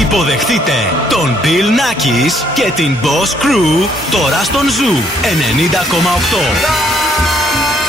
Υποδεχτείτε τον Bill Nackis και την Boss Crew τώρα στον Zoo 90,8.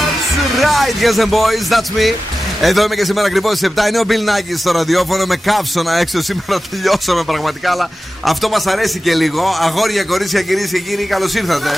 That's right, yes and boys, that's me. Εδώ είμαι και σήμερα ακριβώς στις 7. Είναι ο Bill Nackis στο ραδιόφωνο με καύσωνα έξω. Σήμερα τελειώσαμε πραγματικά, αλλά αυτό μας αρέσει και λίγο. Αγόρια, κορίτσια, κυρίες και κύριοι, καλώς ήρθατε.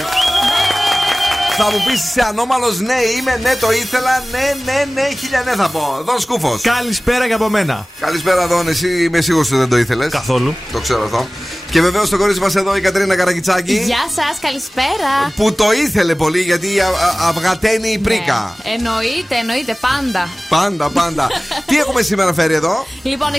Θα μου πεις είσαι ανώμαλος, ναι είμαι, ναι το ήθελα, ναι, ναι, ναι, χίλια ναι θα πω. Δον Σκούφος. Καλησπέρα και από μένα. Καλησπέρα, Δον. Εσύ είμαι σίγουρος ότι δεν το ήθελες. Καθόλου. Το ξέρω αυτό. Και βεβαίως το κορίτσι μας εδώ η Κατρίνα Καρακιτσάκη. Γεια σας, καλησπέρα. Που το ήθελε πολύ γιατί α, α, αυγαταίνει η πρίκα. Ναι, εννοείται, εννοείται, πάντα. Πάντα, πάντα. Τι έχουμε σήμερα φέρει εδώ; Λοιπόν, 600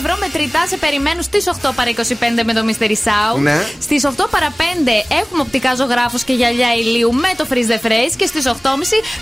ευρώ μετρητά σε περιμένουν στις 8 παρα 25 με το Mystery Sound. Ναι. Στις 8 παρα 5 έχουμε οπτικά ζωγράφους και γυαλιά ηλίου με το Freeze the Phrase. Και στις 8.30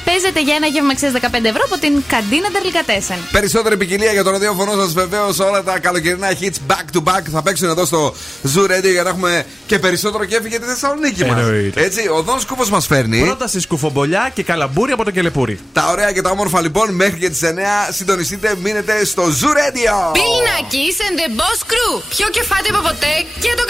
παίζεται για ένα γεύμα αξία 15 ευρώ από την Καντίνα Τερλικατέσεν. Περισσότερη ποικιλία για το ραδιόφωνο σας βεβαίως όλα τα καλοκαιρινά hits back to back θα παίξουν εδώ στο Zoo Radio για να έχουμε και περισσότερο κέφι για τη Θεσσαλονίκη μας. Εννοείται. Έτσι, ο Δόν Σκούφο μας φέρνει. Πρόταση σκουφομπολιά και καλαμπούρι από το κελεπούρι. Τα ωραία και τα όμορφα λοιπόν μέχρι και τις 9 συντονιστείτε, μείνετε στο Zoo Radio. Πιλινάκης and the Boss Crew. Πιο κεφάτι από ποτέ και το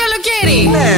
καλοκαίρι. Ναι.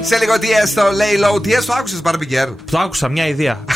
Σε λίγο τι έστω, λέει low, τι έστω, άκουσες Μπαρμπικέρ. Το άκουσα, μια ιδέα.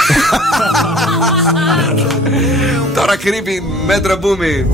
Τώρα κρύβει μέτρο μπούμι.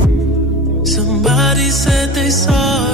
Somebody said they saw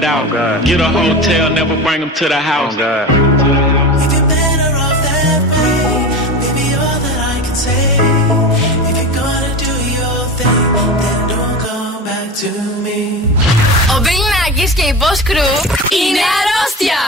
gunned out. Oh Get a hotel, never bring them to the oh, house. Oh Ο και η Boss Crew είναι αρρώστια.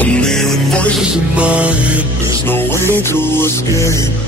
I'm hearing voices in my head, there's no way to escape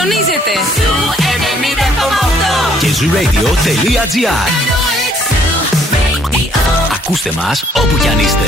συντονίζετε. Zoo 90,8 και zooradio.gr Ακούστε μας όπου κι αν είστε.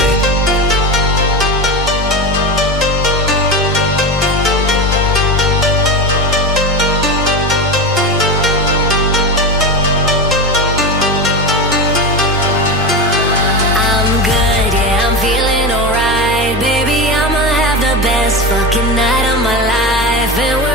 fucking night of my life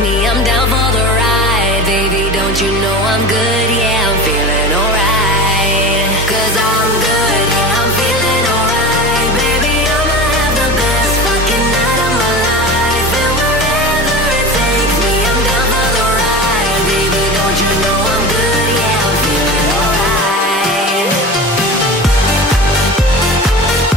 me, I'm down for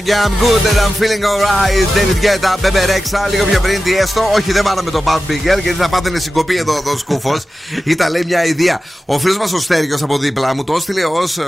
Έλα κουκλάκια, I'm good and I'm feeling alright. David Guetta, Bebe Rexha. Λίγο πιο πριν τι έστω. Όχι, δεν βάλαμε τον Bob Bigger γιατί θα πάθαινε συγκοπή εδώ ο σκούφος. Ήταν λέει μια ιδέα. Ο φίλος μας ο Στέργιο από δίπλα μου το έστειλε ως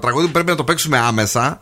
τραγούδι που πρέπει να το παίξουμε άμεσα.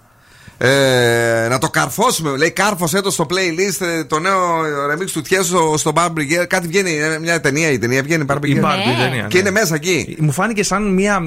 Ε, να το καρφώσουμε. Λέει κάρφωσέ το στο playlist ε, το νέο remix του Τιέσο στο Bar Brigade. Κάτι βγαίνει, ε, μια ταινία η ταινία βγαίνει Bar Η Brigade. Barbie, Ναι. ταινία, Και ναι. είναι μέσα εκεί. Μου φάνηκε σαν μια.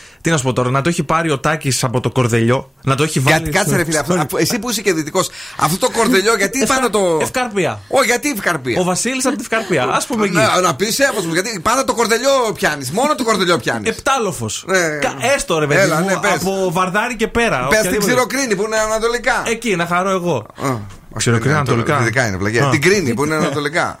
Τι να σου πω τώρα, να το έχει πάρει ο Τάκης από το κορδελιό, να το έχει βάλει. Γιατί κάτσε ρε φίλε, στο- αυτό- εσύ που είσαι και δυτικός, αυτό το κορδελιό, γιατί Ευκα- πάνω το. Ευκαρπία. Όχι, γιατί ευκαρπία. Ο Βασίλης από τη Ευκαρπία. Α πούμε εκεί. Να, να πεις έφο μου, γιατί πάντα το κορδελιό πιάνεις. Μόνο το κορδελιό πιάνεις. Επτάλοφος. Ε, Έστω ρε παιδί έλα, μου, ναι, πες. από βαρδάρι και πέρα. Πες στην οποιαδήποτε. ξηροκρίνη που είναι ανατολικά. Εκεί να χαρώ εγώ. Α, Ξηροκρίνη είναι ανατολικά. Δυτικά είναι πλαγιά. Α. Την κρίνη που είναι ανατολικά.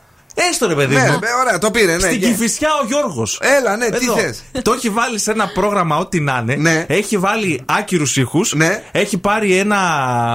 Έστω ρε παιδί Ναι, μου. ρε, ωραία, το πήρε, ναι. Στην και- Κυφυσιά ο Γιώργος. Έλα, ναι, τι θες. Το έχει βάλει σε ένα πρόγραμμα, ό,τι να είναι. Ναι. Έχει βάλει άκυρους ήχους. Ναι. Έχει πάρει ένα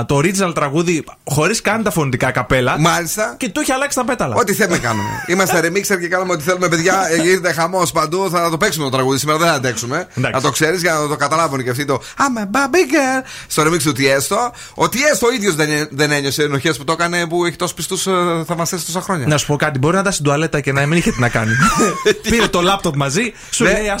το original τραγούδι χωρίς καν τα φωνητικά καπέλα. Μάλιστα. Και το έχει αλλάξει τα πέταλα. Ό,τι θέλουμε κάνουμε. Είμαστε remixer και κάνουμε ό,τι θέλουμε, παιδιά. Ε, Γίνεται χαμός παντού. Θα το παίξουμε το τραγούδι σήμερα, δεν θα αντέξουμε. Εντάξει. Να το ξέρεις για να το καταλάβουν και αυτοί το I'm a baby girl στο remix του Tiesto. Ο Tiesto ο ίδιος δεν, δεν ένιωσε ενοχές που το έκανε που έχει τόσους πιστούς θαυμαστές τόσα χρόνια. Να σου πω κάτι, μπορεί να ήταν στην τουαλέτα και να μην είχε τι να κάνει. Πήρε το λάπτοπ μαζί, σου Ναι. λέει Α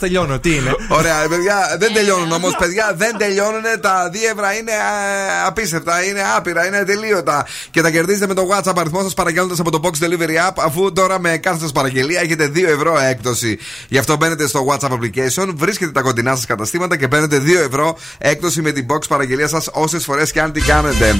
τελειώνω, τι είναι; Ωραία, παιδιά, δεν τελειώνουν όμως, παιδιά, δεν τελειώνουν. Τα δίευρα είναι α, απίστευτα, είναι άπειρα, είναι ατελείωτα. Και τα κερδίζετε με το WhatsApp αριθμό σας παραγγέλνοντα από το Box Delivery App, αφού τώρα με κάθε σας παραγγελία έχετε 2 ευρώ έκπτωση. Γι' αυτό μπαίνετε στο WhatsApp application, βρίσκετε τα κοντινά σας καταστήματα και παίρνετε 2 ευρώ έκπτωση με την box παραγγελία σας όσες φορές και αν την κάνετε.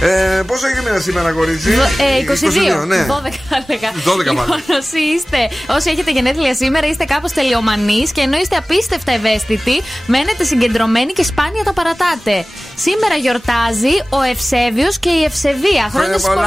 Ε, πόσο έχει μείνει σήμερα, κορίτσι; Ε, 22. ναι. 12 θα έλεγα. 12 λοιπόν, πάλι. όσοι, είστε, όσοι έχετε γενέθλια σήμερα, είστε κάπως τελειομανείς και ενώ είστε απίστευτα ευαίσθητοι, μένετε συγκεντρωμένοι και σπάνια τα παρατάτε. Σήμερα γιορτάζει ο Ευσέβιος και η Ευσεβία. Χρόνια Χρόνια σας πολλά.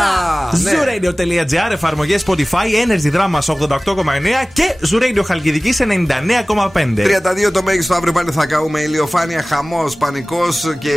πολλά. Ναι. Zooradio.gr, εφαρμογές Spotify, Energy Drama 88,9 και Zooradio Χαλκιδικής 99,5. 32 το μέγιστο αύριο πάλι θα καούμε ηλιοφάνεια, χαμός, πανικός και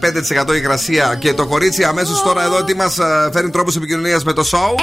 5% υγρασία. Και το κορίτσι αμέσως τώρα εδώ τι μας φέρνει τρόπους επικοινωνίας με το show;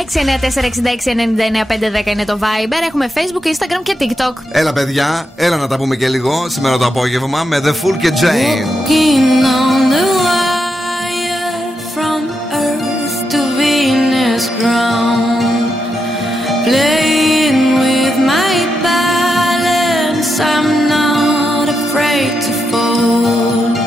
694-6699-510 είναι το Viber. Έχουμε Facebook, Instagram και TikTok. Έλα, παιδιά, έλα να τα πούμε και λίγο σήμερα το απόγευμα με The Full και Jane.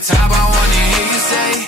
the top, I wanna hear you say,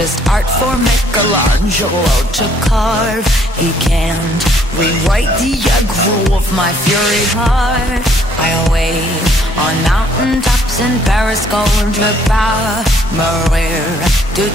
just art for Michelangelo to carve. He can't rewrite the aggro of my fury heart. I wait on mountain tops in Paris, going to power, Maria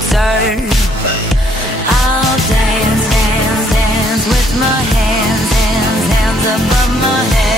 turn. I'll dance, dance, dance with my hands, hands, hands above my head,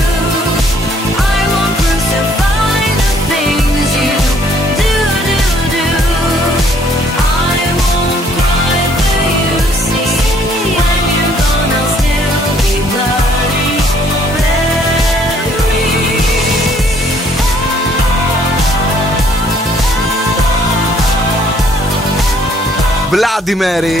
Bloody Mary.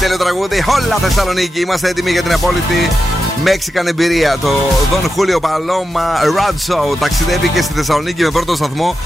Τέλειο τραγούδι. Όλα Θεσσαλονίκη. Είμαστε έτοιμοι για την απόλυτη Μέξικαν εμπειρία. Το Don Julio Paloma Rad Show ταξιδεύει και στη Θεσσαλονίκη με πρώτο σταθμό.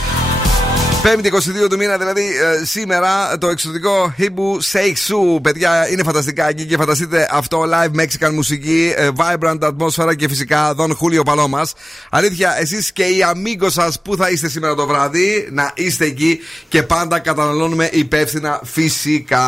5η 22 του μήνα, δηλαδή ε, σήμερα, το εξωτικό Hibu Shake Su. Παιδιά, είναι φανταστικά εκεί και φανταστείτε αυτό live Mexican μουσική, ε, vibrant ατμόσφαιρα και φυσικά Don Julio Paloma. Αλήθεια, εσείς και οι αμίγκο σας που θα είστε σήμερα το βράδυ, να είστε εκεί και πάντα καταναλώνουμε υπεύθυνα φυσικά.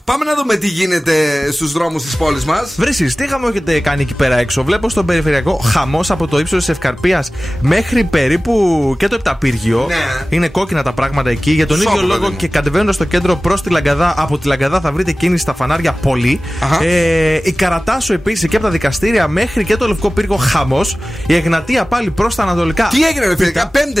Πάμε να δούμε τι γίνεται στους δρόμους της πόλης μας. Βρέσει, τι χαμό έχετε κάνει εκεί πέρα έξω; Βλέπω στον περιφερειακό χαμός από το ύψος της Ευκαρπίας μέχρι περίπου και το Επταπύργιο. Ναι. Είναι κόκκινα τα πράγματα εκεί. Για τον Σώπα, ίδιο παιδί λόγο μου. και κατεβαίνοντας στο κέντρο προς τη Λαγκαδά, από τη Λαγκαδά θα βρείτε κίνηση στα φανάρια πολύ. Αχα. Ε, η Καρατάσου επίσης και από τα δικαστήρια μέχρι και το Λευκό Πύργο χαμός. Η Εγνατία πάλι προς τα Ανατολικά. Τι έγινε, ρε φίλε, πέμπτη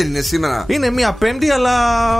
είναι σήμερα; Είναι μία Πέμπτη, αλλά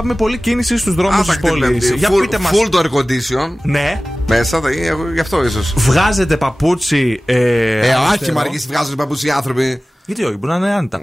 με πολλή κίνηση στους δρόμους τη Άπακτη πόλης. Πέμπτη. Για Full- πείτε μας. Full το air condition. Ναι. Μέσα, θα, γι' αυτό ίσως. Βγάζετε παπούτσι. Ε, Ε, αριστερό. άχι μαργήσει, βγάζουν παπούτσι οι άνθρωποι. Γιατί όχι, μπορεί να είναι άνετα.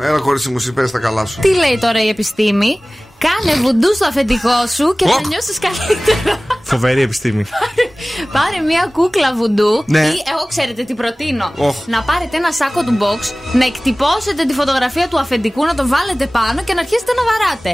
Έλα, κορίτσι μου, εσύ πες τα καλά σου. Τι λέει τώρα η επιστήμη; Κάνε βουντού στο αφεντικό σου και θα Οχ. νιώσεις καλύτερα. Φοβερή επιστήμη. Πάρε μια κούκλα βουντού Ναι. ή εγώ ξέρετε τι προτείνω. Οχ. Να πάρετε ένα σάκο του box, να εκτυπώσετε τη φωτογραφία του αφεντικού, να το βάλετε πάνω και να αρχίσετε να βαράτε.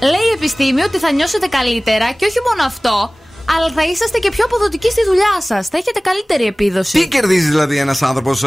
Λέει η επιστήμη ότι θα νιώσετε καλύτερα και όχι μόνο αυτό, αλλά θα είσαστε και πιο αποδοτικοί στη δουλειά σας. Θα έχετε καλύτερη επίδοση. Τι κερδίζει δηλαδή ένας άνθρωπος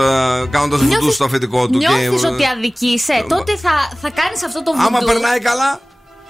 κάνοντας βουντούς Νιώθεις- στο αφεντικό του Νιώθεις και. ότι αδικείσαι, τότε θα, θα κάνεις αυτό το βουντού. Άμα περνάει καλά.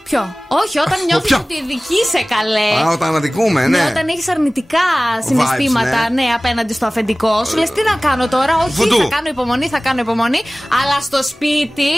Ποιο; Όχι, όταν νιώθεις ποιο; ότι δικείσαι καλέ. Α, όταν αδικούμε, ναι. όταν έχεις αρνητικά συναισθήματα ναι. ναι. απέναντι στο αφεντικό σου, λες τι να κάνω τώρα; Όχι, Βουντού. θα κάνω υπομονή, θα κάνω υπομονή. Αλλά στο σπίτι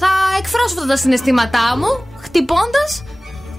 θα εκφράσω αυτά τα συναισθήματά μου χτυπώντας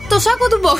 το σάκο του box.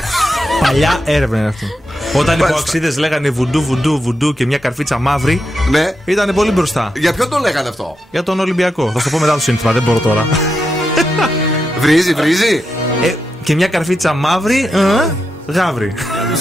Παλιά έρευνα είναι αυτό. Όταν οι ποαξίδε λέγανε βουντού, βουντού, βουντού και μια καρφίτσα μαύρη. Ναι. Ήταν πολύ μπροστά. Για ποιον το λέγανε αυτό; Για τον Ολυμπιακό. Θα σου το πω μετά το σύνθημα, δεν μπορώ τώρα. Βρίζει, βρίζει. Ε, και μια καρφίτσα μαύρη. Ε, γάβρι.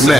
Ναι.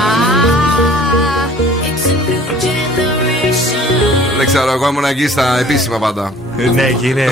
Δεν ξέρω, εγώ ήμουν εκεί στα επίσημα πάντα. Ε, ναι, και είναι.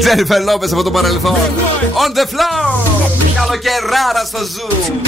Τζένιφερ Λόπε από το παρελθόν. On the floor! Καλοκαιράρα στο Zoom.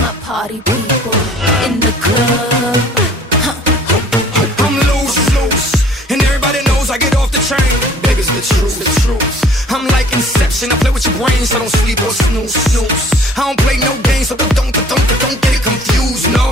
I'm loose, loose, and everybody knows I get off the train. Baby's the truth, the truth. I'm like Inception, I play with your brain, so don't sleep or snooze, snooze. I don't play no games, so don't, don't, don't, don't get it confused, no,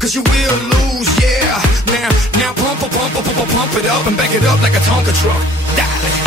cause you will lose, yeah. Now, now pump, pump, pump, pump, pump, pump it up and back it up like a Tonka truck. Darling.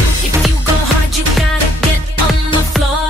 you gotta get on the floor.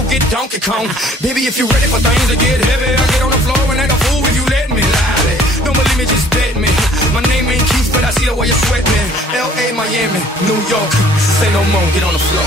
Chico get Donkey Kong. Baby, if you're ready for things to get heavy, I get on the floor and act a fool if you let me. Lie. Don't believe me, just bet me. My name ain't Keith, but I see the way you sweat me. L.A., Miami, New York. Say no more, get on the floor.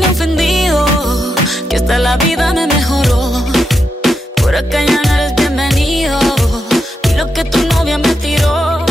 tiene ofendido. Que hasta la vida me mejoró. Por acá ya no eres bienvenido. Y lo que tu novia me tiró.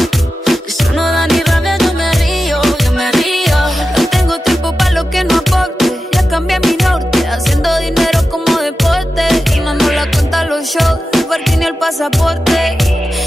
Eso no da ni rabia, yo me río, yo me río. No tengo tiempo para lo que no aporte. Ya cambié mi norte, haciendo dinero como deporte. Y mando la cuenta los shows, parking y el pasaporte.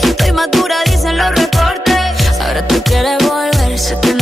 Estoy madura, dicen los reportes. Ahora tú quieres volver, no sé. Espérame ahí,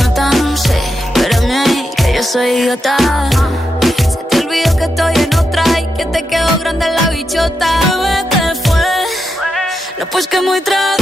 soy idiota. Se te olvidó que estoy en otra y que te quedó grande la bichota. Bebé, ¿qué fue? No, pues que muy tragadito.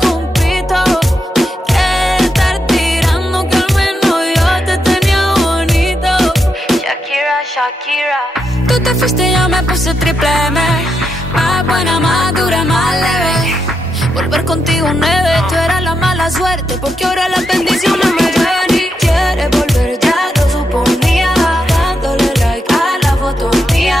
Mala suerte. Porque ahora las bendiciones me llueven y quieres volver, ya lo suponía. Dándole like a la foto mía.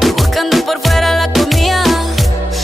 Tú buscando por fuera la comida.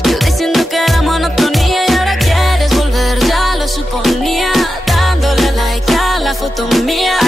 Yo diciendo que era monotonía. Y ahora quieres volver, ya lo suponía. Dándole like a la foto mía.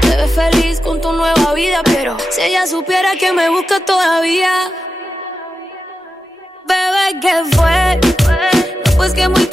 Te ves feliz con tu nueva vida, pero si ella supiera que me busca todavía. Bebé, ¿qué fue? Pues que muy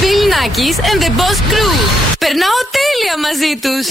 Bill Nackis and the Boss Crew. Περνάω τέλεια μαζί τους.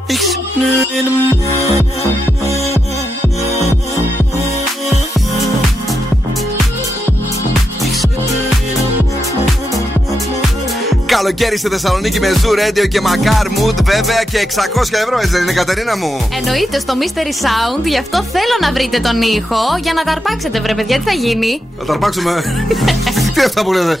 Καλοκαίρι στη Θεσσαλονίκη με Zoo Radio και Macar Mood, βέβαια και 600 ευρώ, έτσι δεν είναι, Κατερίνα μου; Εννοείται στο Mystery Sound, γι' αυτό θέλω να βρείτε τον ήχο για να τα αρπάξετε, βρε παιδιά. Τι θα γίνει; Θα τα αρπάξουμε. Τι αυτά που λέτε;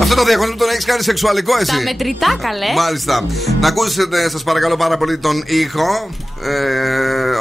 Αυτό το διαγωνισμό τον έχεις κάνει σεξουαλικό, εσύ; Τα μετρητά, καλέ. Μάλιστα. Να ακούσετε, σας παρακαλώ πάρα πολύ, τον ήχο, ε,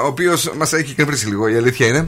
ο οποίος μας έχει εκνευρίσει λίγο, η αλήθεια είναι.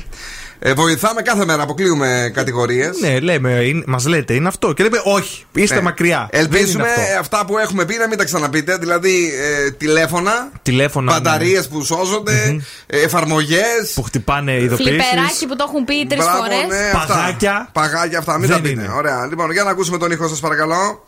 Ε, βοηθάμε κάθε μέρα, αποκλείουμε κατηγορίες. Ναι, λέμε, μας λέτε, είναι αυτό. Και λέμε, όχι, είστε Ναι. μακριά. Ελπίζουμε Δεν είναι αυτό. αυτά που έχουμε πει να μην τα ξαναπείτε. Δηλαδή ε, τηλέφωνα, Τηλέφωνα. ναι. μπαταρίες που σώζονται, εφαρμογές. Που χτυπάνε ειδοποιήσεις. Φλιπεράκι που το έχουν πει τρεις φορές. ναι, Παγάκια. Αυτά. Παγάκια αυτά, μην Δεν τα πείτε. είναι. Ωραία. Λοιπόν, για να ακούσουμε τον ήχο σας, παρακαλώ.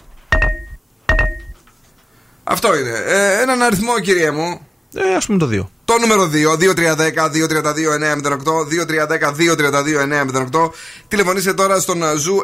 Αυτό είναι. Ε, έναν αριθμό, κύριε μου. Ε, ας πούμε το 2. Το νούμερο 2, 2310-232-908, 2310-232-908. Τηλεφωνήστε τώρα στον Zoo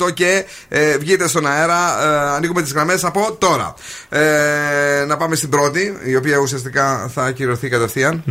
90,8 και ε, βγείτε στον αέρα. Ε, ανοίγουμε τις γραμμές από τώρα. Ε, να πάμε στην πρώτη, η οποία ουσιαστικά θα ακυρωθεί κατευθείαν.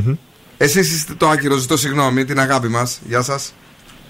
Εσείς είστε το άκυρο, ζητώ συγγνώμη, την αγάπη μας. Γεια σας.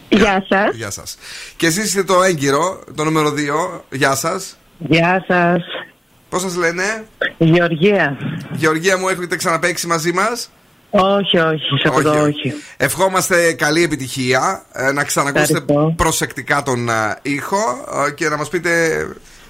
Γεια σας. Γεια σας. Και εσείς είστε το έγκυρο, το νούμερο 2. Γεια σας. Γεια σας. Πώς σας λένε; Γεωργία. Γεωργία μου, έχετε ξαναπαίξει μαζί μας; Όχι, όχι, σε αυτό όχι. Ευχόμαστε καλή επιτυχία. ε, να ξανακούσετε Ευχαριστώ. προσεκτικά τον ε, ήχο ε, και να μας πείτε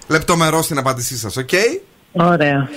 λεπτομερώς την απάντησή σας, οκ; Ωραία.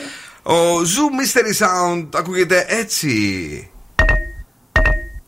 Ο Zoo Mystery Sound ακούγεται έτσι.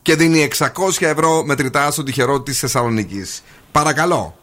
Και δίνει 600 ευρώ μετρητά στον τυχερό της Θεσσαλονίκης. Παρακαλώ.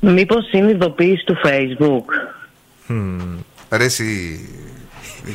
Μήπως είναι ειδοποίηση του Facebook; Ρε εσύ,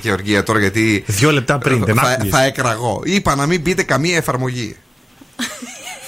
Γεωργία, τώρα γιατί. Δύο λεπτά πριν, δεν θα, άκουγες. θα έκραγω. Είπα να μην μπείτε καμία εφαρμογή.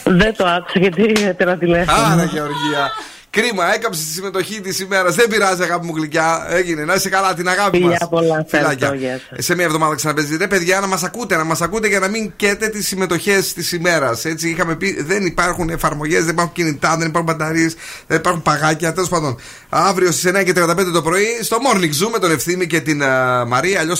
Δεν το άκουσα γιατί έτερα τηλέφωνο. Άρα, Γεωργία. Κρίμα, έκαψε τη συμμετοχή της ημέρας. Δεν πειράζει, αγάπη μου γλυκιά. Έγινε. Να είσαι καλά, την αγάπη μας. Φιλιά πολλά, ευχαριστώ, γεια σας. Σε μία εβδομάδα ξαναπέζει. Ρε, παιδιά, να μας ακούτε, να μας ακούτε για να μην καίτε τις συμμετοχές της ημέρας. Έτσι, είχαμε πει, δεν υπάρχουν εφαρμογές, δεν υπάρχουν κινητά, δεν υπάρχουν μπαταρίες, δεν υπάρχουν παγάκια. Τέλος πάντων, αύριο στις 9 και 35 το πρωί στο Morning Zoom με τον Ευθύμη και την α, Μαρία. Αλλιώς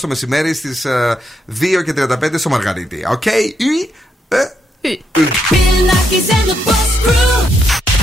το μεσημέρι στις 2 και 35 στο Μαργαρίτη. Οκ, ή. Ε,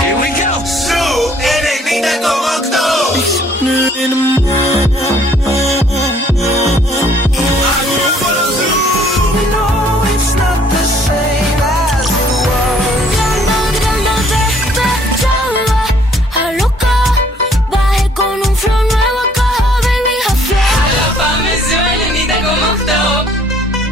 Here we go. Sue, eres linda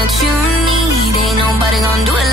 that you need. Ain't nobody gonna do it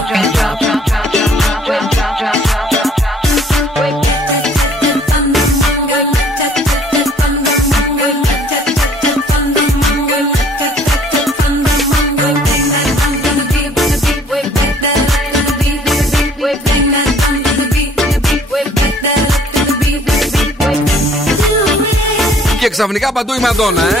παντού η Μαντόνα, ε.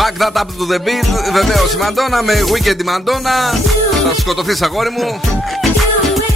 Back that up to the beat. Βεβαίω η Μαντόνα με weekend η Μαντόνα. Θα σκοτωθείς, αγόρι μου.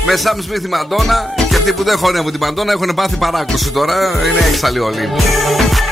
Με Sam Smith η Μαντόνα. Και αυτοί που δεν χωνεύουν τη Μαντόνα έχουν πάθει παράκουση τώρα. Είναι έξαλλοι όλοι.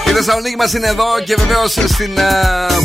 Η Θεσσαλονίκη μας είναι εδώ και βεβαίως στην ε,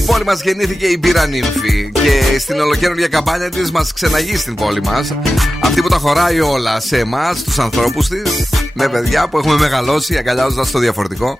πόλη μας γεννήθηκε η Μπύρα Νύμφη. Και στην ολοκαίρια καμπάνια της μας ξεναγεί στην πόλη μας. Αυτή που τα χωράει όλα σε εμάς, τους ανθρώπους της, με παιδιά που έχουμε μεγαλώσει αγκαλιάζοντας το διαφορετικό.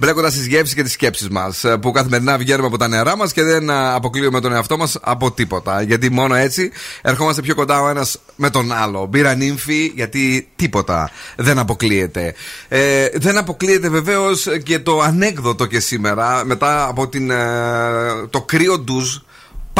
Μπλέκοντας τις γεύσεις και τις σκέψεις μας. Που καθημερινά βγαίνουμε από τα νερά μας και δεν ε, αποκλείουμε τον εαυτό μας από τίποτα. Γιατί μόνο έτσι ερχόμαστε πιο κοντά ο ένας με τον άλλο. Μπύρα νύμφη, γιατί τίποτα δεν αποκλείεται. Ε, δεν αποκλείεται βεβαίως και το ανέκδοτο και σήμερα μετά από την, ε, το κρύο ντουζ.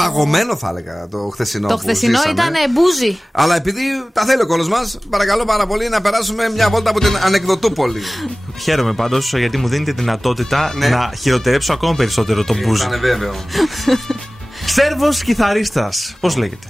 Παγωμένο θα έλεγα το χθεσινό. Το που χθεσινό ζήσαμε. ήταν μπούζι. Αλλά επειδή τα θέλει ο κόλος μας, παρακαλώ πάρα πολύ να περάσουμε μια βόλτα από την ανεκδοτούπολη. Χαίρομαι πάντως γιατί μου δίνει τη δυνατότητα Ναι. να χειροτερέψω ακόμα περισσότερο τον μπουζ. Ήταν βέβαιο. Σέρβος κιθαρίστας. Πώς λέγεται;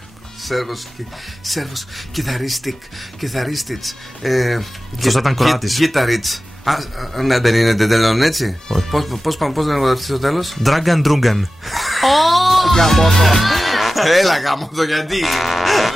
Σέρβος, κι- Σέρβος, κιθαρίστικ, κιθαρίστιτς. Ε, Σωστά ήταν Κροάτης. Γίταριτς. Α, α, ναι, δεν είναι δεν τελειώνουν έτσι. Πώς, πώς, πάμε, πώς δεν έχω στο τέλος; Ντράγκαν Ντρούγκαν. Έλα γάμο το γιατί;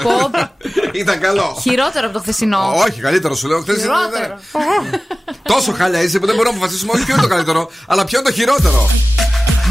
Πω, Ήταν καλό. Χειρότερο από το χθεσινό. Όχι, καλύτερο σου λέω. Χθες ήταν- Χειρότερο. Τόσο χάλια είσαι που δεν μπορούμε να αποφασίσουμε όχι ποιο είναι το καλύτερο, αλλά ποιο είναι το χειρότερο.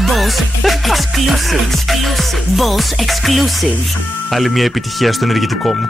Boss exclusive. Boss exclusive. Άλλη μια επιτυχία στο ενεργητικό μου.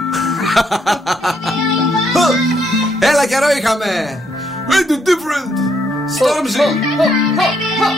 Έλα καιρό είχαμε. Ain't it different? Stormzy! Ho,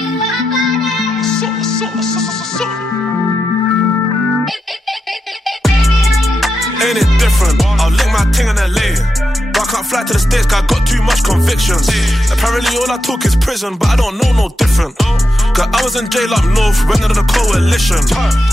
Ain't it different? I'll lick my tongue on that layer. I can't fly to the States, 'cause I got too much convictions. Apparently, all I talk is prison, but I don't know no different. Cause I was in jail up north, running the coalition.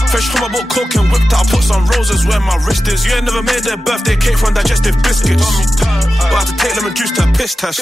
Fresh from my book, coke and whipped out, put some roses where my wrist is. You ain't never made their birthday cake from digestive biscuits. But I have to take lemon juice to a piss test.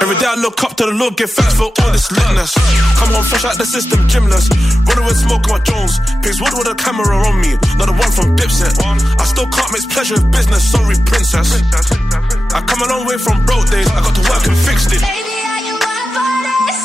Every day I look up to the Lord, give thanks for all this litness. Come on, fresh out the system, gymless. Running with smoke on my Jones. Pigs wood with a camera on me, not the one from Dipset. I still can't mix pleasure with business, sorry, princess. I come a long way from broke days, I got to work and fixed it. Baby, are you up for this?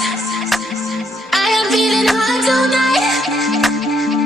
I am feeling hot tonight.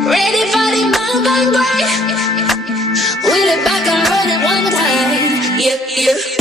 Ready for the mountain break. Wheel it back and run it one time. Yeah, yeah.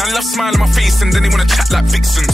Man love smile on my face and then they wanna chat like vixens.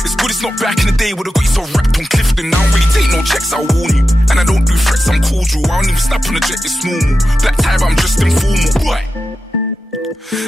It's good it's not back in the day where they got you so wrapped on Clifton. I don't really take no checks, I'll warn you. And I don't do threats, I'm cordial. I don't even snap on the jet, it's normal. Black tie, but I'm just informal. Boy.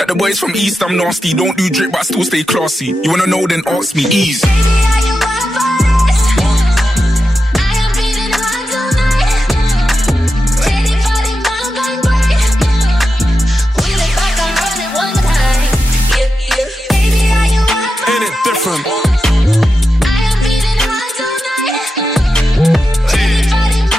Like the boys from East, I'm nasty. Don't do drip, but I still stay classy. You wanna know, then ask me, ease. Are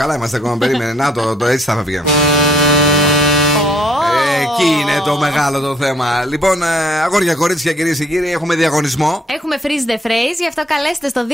Καλά είμαστε ακόμα. Περίμενε. Να το, το έτσι θα φεύγει. Ε, Εκεί είναι το μεγάλο το θέμα. Λοιπόν, ε, αγόρια, κορίτσια, κυρίες και κύριοι, έχουμε διαγωνισμό. Έχουμε freeze the phrase, γι' αυτό καλέστε στο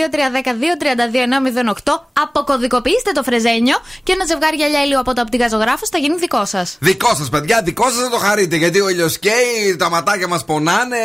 2310-232-908. Αποκωδικοποιήστε το φρεζένιο και ένα ζευγάρι γυαλιά ήλιο από το οπτικά ζωγράφο θα γίνει δικό σας. Δικό σας, παιδιά, δικό σας να το χαρείτε. Γιατί ο ήλιος καίει, τα ματάκια μας πονάνε.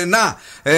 ε, Να, ε,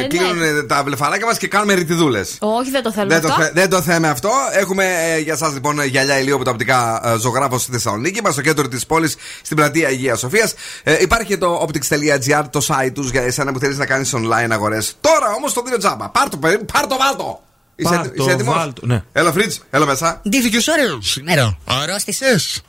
ναι. κλείνουν τα βλεφαράκια μας και κάνουμε ρητιδούλες. Όχι, δεν το θέλουμε Δεν το, αυτό. θε- δεν το θέμε αυτό. Έχουμε ε, για εσά λοιπόν γυαλιά ηλίου από τα οπτικά ε, ζωγράφος στη Θεσσαλονίκη. Είμαστε στο κέντρο της πόλης, στην πλατεία Αγίας Σοφίας. Ε, υπάρχει το optics.gr, το site τους για εσένα που θέλεις να κάνεις online αγορές. Τώρα όμως το δίνω τζάμπα. Πάρ το, παιδί, πάρ το, βάλτο. Είσαι, Πάρ' το, είσαι έτοιμος; βάλ' το, ναι. Έλα, Φρίτ, έλα μέσα. Ντύθηκες ωραίος σήμερα. Αρρώστησες.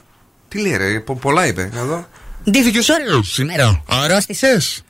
Τι λέει, ρε, πο- πολλά είπε. Να δω. Ντύθηκες ωραίος σήμερα. Αρρώστησες.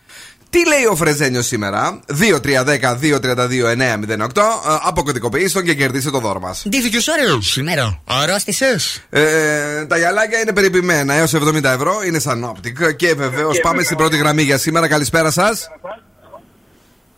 Τι λέει ο Φρεζένιος σήμερα, 2-3-10-2-32-9-08. Αποκωδικοποιήστε τον και κερδίστε το δώρο μας. Ντύθηκες ωραίος σήμερα. Αρρώστησες. Ε, τα γυαλάκια είναι περιποιημένα έως 70 ευρώ. Είναι Sun Optic. Και βεβαίως πάμε στην πρώτη γραμμή για σήμερα. Καλησπέρα σας.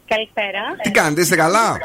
Καλησπέρα. Τι κάνετε, είστε καλά;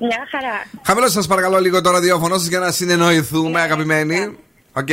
Μια χαρά. Χαμηλώστε σας παρακαλώ λίγο το ραδιόφωνο σας για να συνεννοηθούμε, αγαπημένοι. Οκ.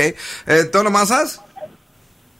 Ε, το όνομά σας;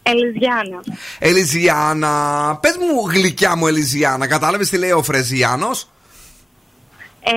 Ελιζιάνα. Ελιζιάνα. Πες μου, γλυκιά μου Ελιζιάνα, κατάλαβες τι λέει ο Φρεζιάνος; Ε,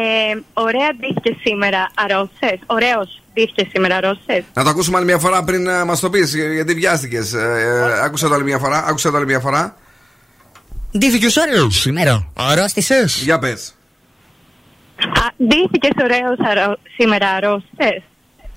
ωραία ντύθηκε σήμερα, αρρώστες. Ωραίος ντύθηκε σήμερα, αρρώστες. Να το ακούσουμε άλλη μια φορά πριν ε, μας το πεις, γιατί βιάστηκες. Ε, ε, άκουσα το άλλη μια φορά. Άκουσα το άλλη μια φορά. Ντύθηκες ωραίος σήμερα. Αρρώστησες; Για πες. Α, ντύθηκες ωραίος αρρώ... σήμερα, αρρώστες.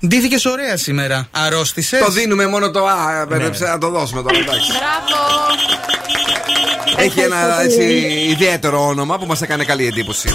Ντύθηκες ωραία σήμερα. Αρρώστησες; Το δίνουμε μόνο το Α, μπέρδεψε να το δώσουμε τώρα. Εντάξει. Μπράβο! Έχει ένα έτσι ιδιαίτερο όνομα που μας έκανε καλή εντύπωση.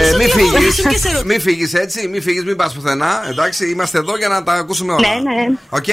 Ε, σου μην διαβολήσουν φύγεις, και σε ρωτήσω. μην φύγεις έτσι, μην φύγεις, μην πας πουθενά. Εντάξει, είμαστε εδώ για να τα ακούσουμε όλα. Ναι, ναι. OK,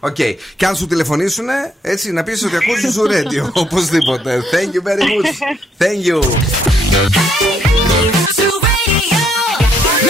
OK. Και αν σου τηλεφωνήσουν, έτσι να πεις ότι ακούσεις Zoo Radio. Οπωσδήποτε. Thank you very much. Thank you.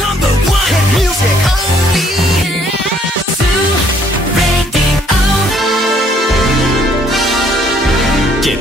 Number one hit music only.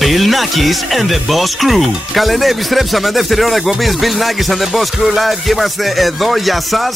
Bill Nackis and the Boss Crew. Καλέ, ναι, επιστρέψαμε. Δεύτερη ώρα εκπομπής Bill Nackis and the Boss Crew Live και είμαστε εδώ για εσά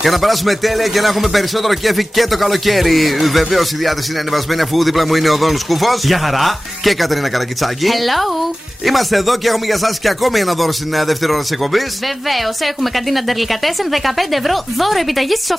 για να περάσουμε τέλεια και να έχουμε περισσότερο κέφι και το καλοκαίρι. Βεβαίως η διάθεση είναι ανεβασμένη αφού δίπλα μου είναι ο Δόν Σκούφος. Γεια χαρά. Και η Κατερίνα Καρακιτσάκη. Hello! Είμαστε εδώ και έχουμε για εσά και ακόμη ένα δώρο στην ε, δεύτερη ώρα της εκπομπής. Βεβαίως, έχουμε καντίνα Ντερλικατέσεν 15 ευρώ δώρο επιταγής στις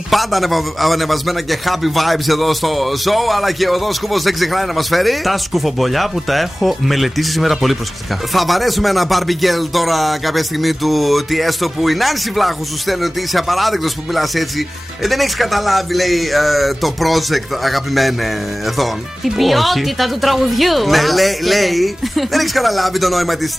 8.30. Πάντα ανεβα- ανεβασμένα και happy vibes εδώ στο show, αλλά και ο Δόν Σκούφος δεν ξεχνάει να μας φέρει. Τα σκουφομπολιά που τα έχω μελετήσει σήμερα πολύ προσεκτικά. Θα βαρέσουμε ένα Barbie Girl τώρα κάποια στιγμή του τι έστω που η Νάνση Βλάχου σου στέλνει ότι είσαι απαράδεκτος που μιλάς έτσι. Ε, δεν έχεις καταλάβει, λέει, ε, το project, αγαπημένε εδώ. Την ποιότητα του τραγουδιού. Ναι, Α, λέει, και- λέει δεν έχεις καταλάβει το νόημα της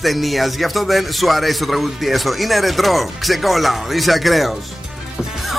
ταινίας, γι' αυτό δεν σου αρέσει το τραγούδι τι έστω. Είναι ρετρό, ξεκόλα, είσαι ακραίος.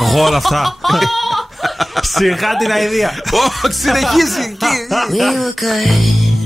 Εγώ όλα αυτά. Σιγά την αηδία. Όχι, συνεχίζει We were good,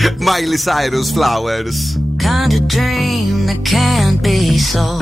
Miley Cyrus Flowers. kind of dream that can't be sold.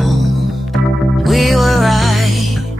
We were right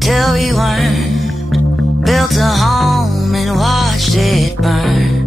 till we weren't. Built a home and watched it burn.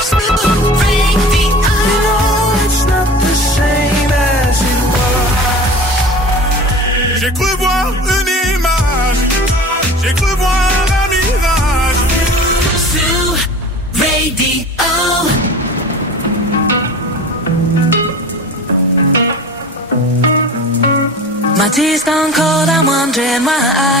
Tea's gone cold, I'm wondering why I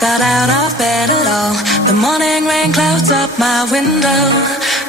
got out of bed at all. The morning rain clouds up my window,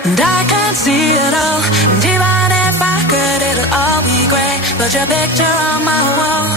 and I can't see it all. And even if I could, it'll all be great. But your picture on my wall,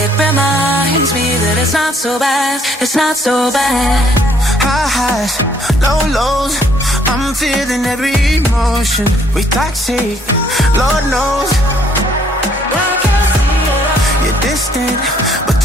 it reminds me that it's not so bad, it's not so bad. High highs, low lows. I'm feeling every emotion. We toxic, Lord knows. I can't see it. You're distant,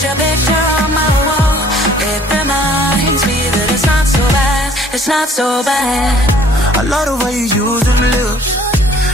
Great. Your picture on my wall, it reminds me that it's not so bad, it's not so bad. I love the way you use them lips.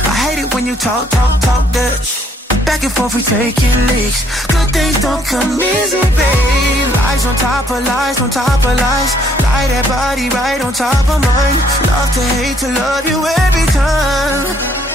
I hate it when you talk, talk, talk that. Back and forth, we taking leaks. Good things don't come easy, babe. Lies on top of lies, on top of lies. Lie that body right on top of mine. Love to hate to love you every time.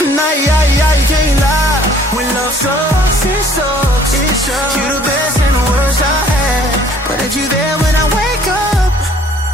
Nah, yeah, yeah, you can't lie. When love sucks, it sucks. It sucks. You the best and the worst I had. But if you there when I wake up,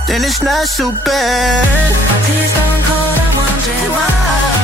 then it's not so bad. My tea's gone cold, I'm wondering why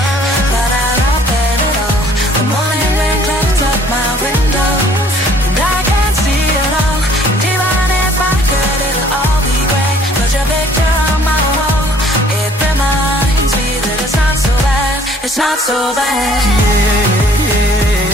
it's not so bad.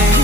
It's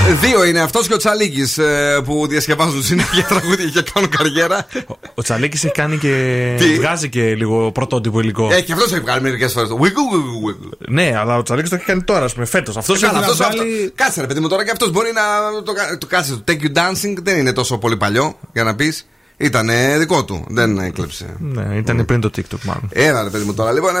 Δύο είναι αυτός και ο Τσαλίκης που διασκευάζουν συνέχεια τραγούδια και κάνουν καριέρα. Ο Τσαλίκης έχει κάνει και. Τι; βγάζει και λίγο πρωτότυπο υλικό. Ε, και αυτός έχει βγάλει μερικές φορές το wiggle, wiggle, wiggle. Ναι, αλλά ο Τσαλίκης το έχει κάνει τώρα, ας πούμε, φέτος. Αυτός Ε, καλά, αυτός- αυτό- Κάτσε ρε παιδί μου τώρα και αυτός μπορεί να το, κα- το κάτσε. Το Take You Dancing δεν είναι τόσο πολύ παλιό για να πεις. Ήταν δικό του, δεν έκλεψε. Ναι, ήταν πριν το TikTok μάλλον. Έλα ρε παιδί μου τώρα. Λοιπόν, ε,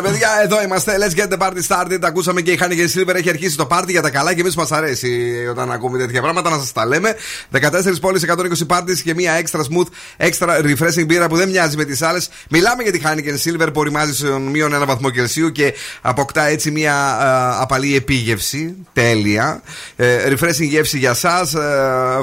παιδιά, εδώ είμαστε. Let's get the party started. Ακούσαμε και η Χάνη και η Silver έχει αρχίσει το party για τα καλά και εμείς μας αρέσει όταν ακούμε τέτοια πράγματα να σας τα λέμε. 14 πόλεις, 120 parties και μια extra smooth, extra refreshing μπύρα που δεν μοιάζει με τις άλλες. Μιλάμε για τη Χάνη και Silver που οριμάζει στον μείον ένα βαθμό Κελσίου και αποκτά έτσι μια α, απαλή επίγευση. Τέλεια. Ε, refreshing γεύση για εσά.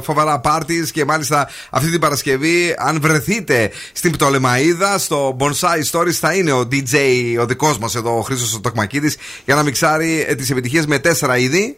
φοβερά parties και μάλιστα αυτή την Παρασκευή, αν βρεθείτε στην Πτολεμαίδα, στο Bonsai Stories, θα είναι ο DJ, ο δικός μας εδώ, ο Χρήσο Τοκμακίδης, για να μιξάρει τις επιτυχίες με τέσσερα είδη.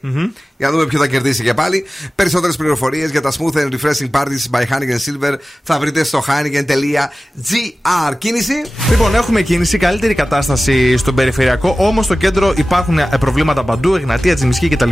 Για να δούμε ποιο θα κερδίσει και πάλι. Περισσότερες πληροφορίες για τα smooth and refreshing parties by Heineken Silver θα βρείτε στο heineken.gr. Κίνηση; Λοιπόν, έχουμε κίνηση, καλύτερη κατάσταση στον περιφερειακό. Όμως στο κέντρο υπάρχουν ε, προβλήματα παντού, Εγνατία, Τζιμισκή κτλ.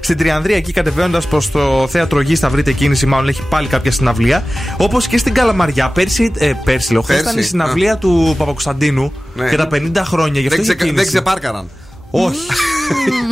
Στην Τριανδρία, εκεί κατεβαίνοντας προς το θέατρο Γης, θα βρείτε κίνηση, μάλλον έχει πάλι κάποια συναυλία. Όπως και στην Καλαμαριά, πέρσι, ε, πέρσι λέω, χθες Πέρσι, ήταν η συναυλία του Παπακοσταντίνου Ναι. για τα 50 χρόνια. Γι' αυτό Δεν, είχε ξε, κίνηση. δεν ξεπάρκαραν. Όχι.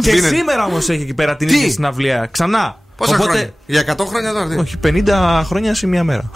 και Είναι. σήμερα όμως έχει εκεί πέρα την Τι; ίδια συναυλία. Ξανά. Πόσα χρόνια; Για 100 χρόνια τώρα. τι; Όχι, 50 χρόνια σε μία μέρα.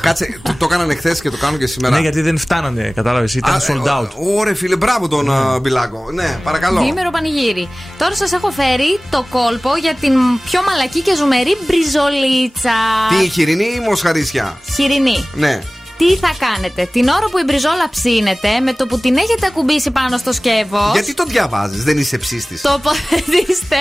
Κάτσε, το, το έκαναν εχθέ και το κάνουν και σήμερα. Ναι, γιατί δεν φτάνανε, κατάλαβες. Ήταν Α, sold ε, out. Ωραία, φίλε, μπράβο τον α, Μπιλάκο. Ναι, παρακαλώ. Διήμερο πανηγύρι. Τώρα σας έχω φέρει το κόλπο για την πιο μαλακή και ζουμερή μπριζολίτσα. Τι, χοιρινή ή μοσχαρίσια; Χοιρινή. Ναι. Τι θα κάνετε, την ώρα που η μπριζόλα ψήνεται, με το που την έχετε ακουμπήσει πάνω στο σκεύος. Γιατί το διαβάζεις, δεν είσαι ψήστη. Τοποθετήστε,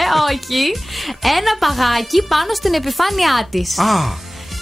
όχι, ένα παγάκι πάνω στην επιφάνειά της. Α,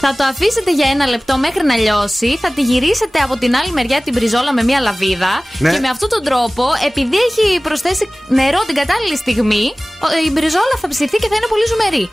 Θα το αφήσετε για ένα λεπτό μέχρι να λιώσει. Θα τη γυρίσετε από την άλλη μεριά την μπριζόλα με μία λαβίδα. Ναι. Και με αυτόν τον τρόπο, επειδή έχει προσθέσει νερό την κατάλληλη στιγμή, ο- η μπριζόλα θα ψηθεί και θα είναι πολύ ζουμερή.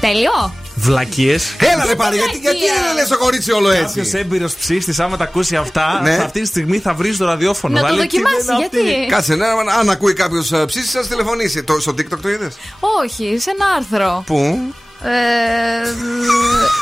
Τέλειο. Βλακίες. Έλα ρε πάλι, γιατί, γιατί δεν λες το κορίτσι όλο έτσι. Κάποιος έμπειρος ψήστη, άμα τα ακούσει αυτά, Ναι. αυτή τη στιγμή θα βρει το ραδιόφωνο. Να Θα το λέει, «Τι δοκιμάσει, λένε αυτοί». γιατί; Κάτσε, ναι, αν ακούει κάποιος ψήση, σα τηλεφωνήσει. Το, στο TikTok το είδες; Όχι, σε ένα άρθρο. Πού; Ε,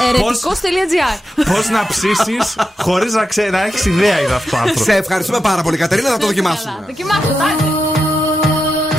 Ερετικό.gr Πώ να ψήσεις χωρίς να, ξέ, να έχεις ιδέα είδα αυτό το άνθρωπο. Σε ευχαριστούμε πάρα πολύ, Κατερίνα, θα το δοκιμάσουμε. Δοκιμάστε, εντάξει.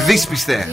Δύσπιστε.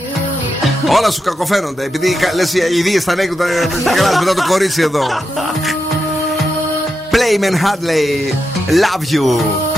Όλα σου κακοφαίνονται. Επειδή λες οι ιδίε θα ανέχουν τα τα μετά το κορίτσι εδώ. Playman Hadley, love you.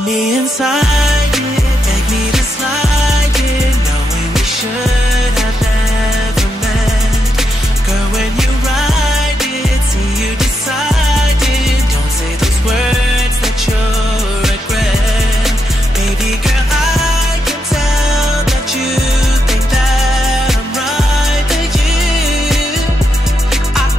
Me inside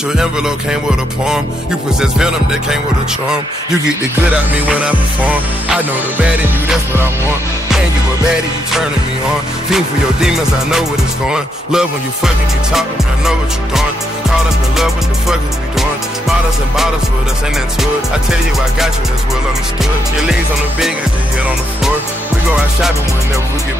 Sent your envelope, came with a poem. You possess venom that came with a charm. You get the good out me when I perform. I know the bad in you, that's what I want. And you a baddie, you turning me on. Fiend for your demons, I know what it's going. Love when you fucking, you talking, I know what you're doing. Caught up in love, what the fuck is we doing? Bottles and bottles with us, ain't that to it? I tell you, I got you, that's well understood. Your legs on the bed, got your head on the floor. We go out shopping whenever we get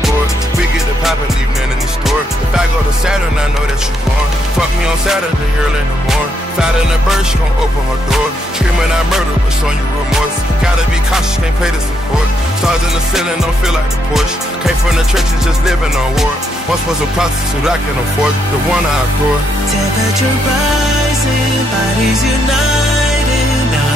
bored. We get the pop and leave nothing in the store. If I go to Saturn, I know that you're born. Fuck me on Saturday, early in the morning. Fat in the bird, she gon' open her door. Screaming I murder, but showing you remorse. Gotta be cautious, can't pay the support. Stars in the ceiling, don't feel like the Porsche. Came from the trenches, just living on war. Once was a prostitute I can afford, the one I adore. Temperature rising, bodies united. Now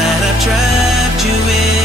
that I've trapped you in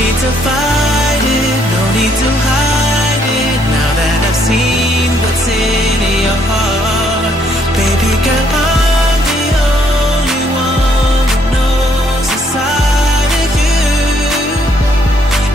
need to fight it, no need to hide it. Now that I've seen what's in your heart, baby girl, I'm the only one who knows the side of you.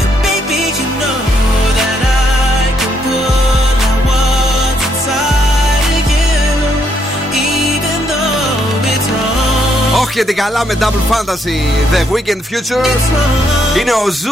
And baby, you know that I can pull out what's inside of you, even though it's wrong. Όχι και την καλά με Double Fantasy The Weekend Future Είναι ο Ζου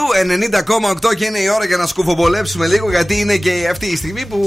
90,8 και είναι η ώρα για να σκουφομπολέψουμε λίγο γιατί είναι και αυτή η στιγμή που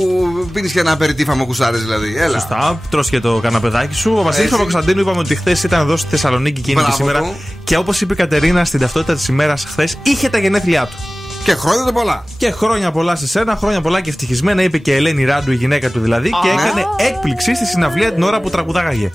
πίνεις και ένα απεριτήφαμο κουσάρε δηλαδή. Έλα. Σωστά, τρως και το καναπεδάκι σου. Ο Βασίλης Έτσι. Παπακοσταντίνου είπαμε ότι χθες ήταν εδώ στη Θεσσαλονίκη και είναι και Μπράβο σήμερα. του. Και όπως είπε η Κατερίνα στην ταυτότητα της ημέρας χθες, είχε τα γενέθλιά του. Και χρόνια το πολλά. Και χρόνια πολλά σε σένα, χρόνια πολλά και ευτυχισμένα, είπε και η Ελένη Ράντου, η γυναίκα του δηλαδή, και Α. έκανε έκπληξη στη συναυλία την ώρα που τραγουδάγαγε.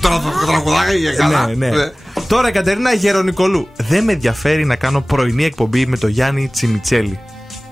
Τώρα θα τραγουδάγα για καλά. Ναι, ναι. Τώρα η Κατερίνα Γερονικολού. Δεν με ενδιαφέρει να κάνω πρωινή εκπομπή με τον Γιάννη Τσιμιτσέλη.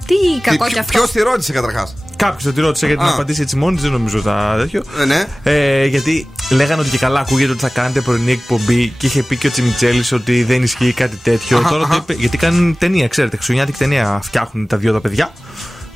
Τι κακό κι αυτό. Ποιος τη ρώτησε καταρχάς; Κάποιος τη ρώτησε γιατί Α. να απαντήσει έτσι μόνη, της, δεν νομίζω τα τέτοιο. Ε, ναι. Ε, γιατί λέγανε ότι και καλά ακούγεται ότι θα κάνετε πρωινή εκπομπή και είχε πει και ο Τσιμιτσέλης ότι δεν ισχύει κάτι τέτοιο. Αχα, Τώρα το αχα. είπε, γιατί κάνουν ταινία, ξέρετε, χριστουγεννιάτικη ταινία φτιάχνουν τα δύο τα παιδιά.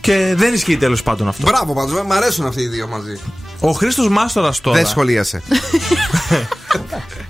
Και δεν ισχύει τέλος πάντων αυτό. Μπράβο πάντως, μου αρέσουν αυτοί οι δύο μαζί. Ο Χρήστος Μάστορας τώρα. Δεν σχολίασε.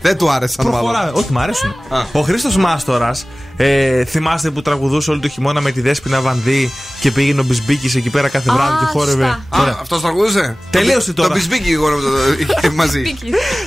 Δεν του άρεσαν Προχωράμε. μάλλον. Όχι, μ' αρέσουν. Ο Χρήστος Μάστορας, ε, θυμάστε που τραγουδούσε όλο το χειμώνα με τη Δέσποινα Βανδύ και πήγαινε ο Μπισμπίκης εκεί πέρα κάθε Α, βράδυ και χόρευε. σωστά. Ωραία. Αυτός τραγουδούσε. Τελείωσε Το- τώρα. Το μπισμπίκι εγώ νομίζω το είχε μαζί.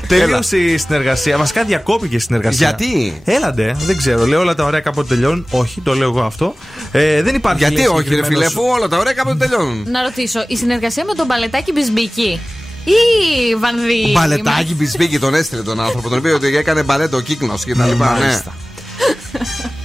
Τελείωσε η συνεργασία. Βασικά διακόπηκε η συνεργασία. Γιατί; Έλαντε, δεν ξέρω. Λέω όλα τα ωραία κάποτε τελειώνουν. Όχι, το λέω εγώ αυτό. Ε, δεν υπάρχει. Γιατί λέει, όχι, ρε φίλε, συγκεκριμένος- αφού όλα τα ωραία κάποτε τελειώνουν. Να ρωτήσω, η συνεργασία με τον μπαλετάκι Μπισμπίκη ή Βανδύ. Μπαλετάκι μπισμπίκι τον έστειλε τον άνθρωπο. Τον είπε ότι έκανε μπαλέτο ο κύκνο και τα λοιπά. Ναι. Μάλιστα.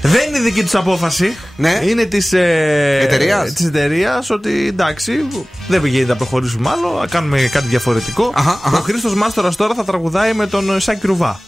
Δεν είναι δική τους απόφαση. Ναι. Είναι της ε, Εταιρείας. της εταιρείας ότι εντάξει, δεν πηγαίνει να προχωρήσουμε άλλο, να κάνουμε κάτι διαφορετικό. Αχα, αχα. Ο Χρήστος Μάστορας τώρα θα τραγουδάει με τον Σάκη Ρουβά.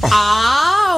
Α,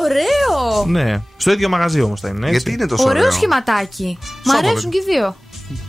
ωραίο! Ναι. Στο ίδιο μαγαζί όμως θα είναι. Έτσι. Γιατί είναι τόσο Ωραίο ωραίο. σχηματάκι. Μ' Σώμα, αρέσουν και οι δύο.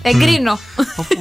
Εγκρίνω.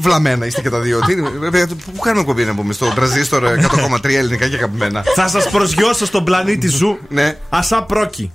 Βλαμμένα είστε και τα δύο. Τι είναι, βέβαια, Πού κάνουμε εκπομπή να πούμε, στο τρανζίστορ 100,3 ελληνικά και αγαπημένα. Θα σας προσγειώσω στον πλανήτη Zoo. Ναι. A$AP Rocky.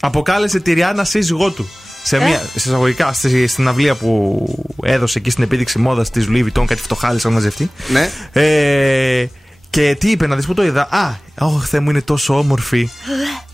Αποκάλεσε τη Rihanna σύζυγό του. Σε μια, σε εισαγωγικά, στη, στην ομιλία που έδωσε εκεί στην επίδειξη μόδας της Louis Vuitton, κάτι φτωχοί είχαν μαζευτεί. Ναι. Ε, και τι είπε, να δεις που το είδα. Α, όχι, Θεέ μου είναι τόσο όμορφη.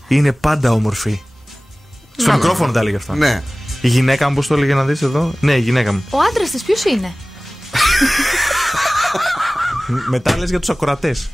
Είναι πάντα όμορφη. Στο Καλά. μικρόφωνο τα έλεγε αυτά. Ναι. Η γυναίκα μου, πώς το έλεγε να δεις εδώ; Ναι, η γυναίκα μου. Ο άντρας της ποιος είναι; Μετά λες για τους ακροατές.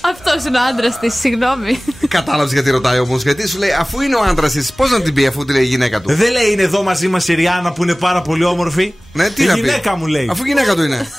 Αυτός είναι ο άντρας της, συγγνώμη. Κατάλαβες γιατί ρωτάει όμως. Γιατί σου λέει, αφού είναι ο άντρας της, πώς να την πει αφού τη λέει η γυναίκα του; Δεν λέει είναι εδώ μαζί μας η Rihanna που είναι πάρα πολύ όμορφη. Ναι, τι η να πει; γυναίκα μου λέει. Αφού γυναίκα του είναι.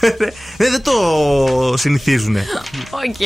Ε, δεν το συνηθίζουν. Οκ.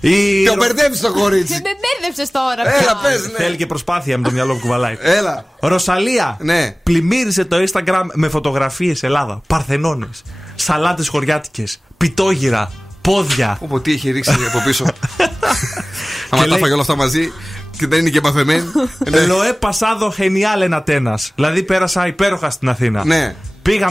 Η... Το μπερδεύεις το κορίτσι. Με μπέρδεψε τώρα. Έλα, πια. πες, ναι. Θέλει και προσπάθεια με το μυαλό που κουβαλάει. Έλα. Ρωσαλία. Ναι. Πλημμύρισε το Instagram με φωτογραφίες Ελλάδα. Παρθενώνες. Σαλάτες χωριάτικες. Πιτόγυρα. Πόδια. Όπω τι έχει ρίξει από πίσω. Άμα τα λέει- φάγε όλα αυτά μαζί και δεν είναι και μαθεμένη. Ναι. Λοέ Πασάδο Χενιάλ ένα τένα. Δηλαδή πέρασα υπέροχα στην Αθήνα. Ναι. Πήγα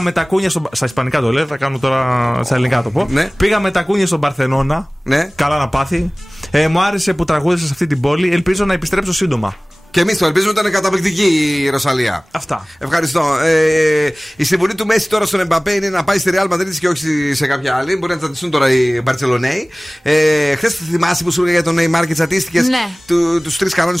με τα κούνια στον. Στα Ισπανικά το λέω, θα κάνω τώρα στα ελληνικά το πω. Ναι. Πήγα με τα κούνια στον Παρθενώνα. Ναι. Καλά να πάθει. Ε, μου άρεσε που τραγούδισε σε αυτή την πόλη. Ελπίζω να επιστρέψω σύντομα. Και εμείς το ελπίζουμε ήταν καταπληκτική η Ρωσαλία. Αυτά. Ευχαριστώ. Ε, η συμβουλή του Μέση τώρα στον Εμπαπέ είναι να πάει στη Real Madrid και όχι σε κάποια άλλη. Μπορεί να τσατιστούν τώρα οι Μπαρσελονέοι. Ε, Χθες θυμάσαι που σου έλεγα για τον Neymar και τσατίστηκε Ναι. του τους τρεις κανόνες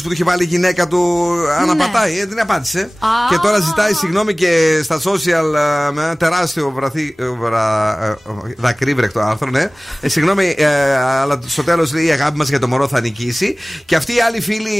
που του είχε βάλει η γυναίκα του. Αναπατάει, ε, δεν απάντησε. Α. Και τώρα ζητάει συγγνώμη και στα social ε, με ένα τεράστιο βραθί, ε, βρα, ε, δακρύβρεκτο άρθρο, ναι. Ε, συγγνώμη, ε, αλλά στο τέλος λέει η αγάπη μας για το μωρό θα νικήσει. Και αυτή η άλλη φίλη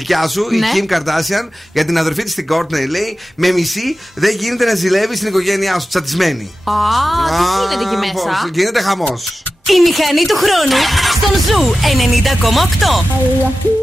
δικιά σου, Ναι. η Kim Kardashian, για την αδερφή της την Kourtney, λέει με μισή δεν γίνεται να ζηλεύει στην οικογένειά σου, τσατισμένη. Α, τι γίνεται εκεί πώς, μέσα. Γίνεται χαμός. Η μηχανή του χρόνου στον Zoo 90,8.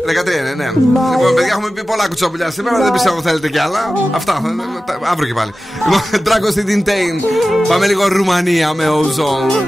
13, ναι, ναι. Λοιπόν, παιδιά, έχουμε πει πολλά κουτσομπολιά σήμερα. Δεν πιστεύω θέλετε κι άλλα. Αυτά. τα- Αύριο και πάλι. Λοιπόν, Τράκο στην Τιντέιν. Πάμε λίγο Ρουμανία με Ozone.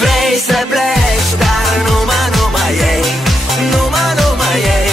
Vrei să pleci Dar numai, numai ei. Numai, numai ei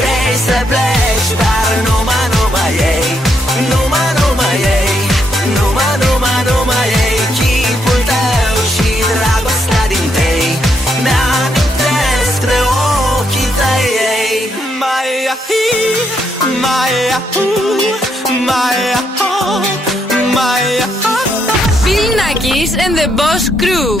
the Boss Crew.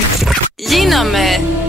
Γίναμε.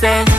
said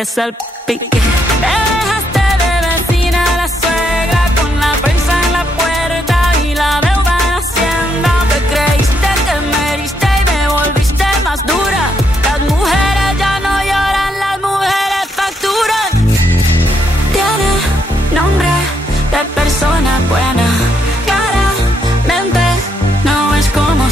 empezar pic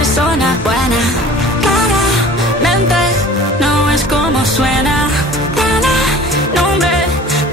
persona buena. Claramente no es como suena. Tiene nombre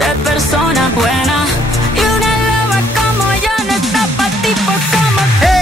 de persona buena. Y una loba como yo no está pa' tipo como tú.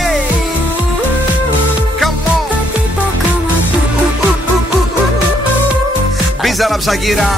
Μπίζαρα Ψακύρα.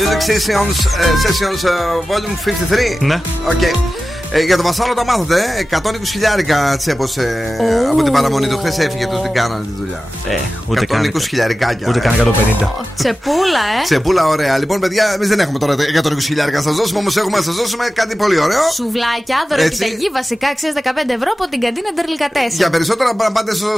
Music Sessions, ε, Sessions ε, Volume 53. Ναι. Okay. Ε, για το Βασάλο τα μάθατε, ε; 120 χιλιάρικα τσέπωσε από την παραμονή του. Χθες έφυγε τους την κάνανε τη δουλειά. Ε, ούτε 120 καν. χιλιαρικάκια. Ούτε καν 150. Τσεπούλα, ε. Τσεπούλα, ωραία. Λοιπόν, παιδιά, εμείς δεν έχουμε τώρα 120 χιλιάρικα να σας δώσουμε, όμως έχουμε να σας δώσουμε κάτι πολύ ωραίο. Σουβλάκια, δωρεπιταγή βασικά, ξέρεις 15 ευρώ από την καντίνα Ντερλικατέσσα. Για περισσότερα να πάτε στο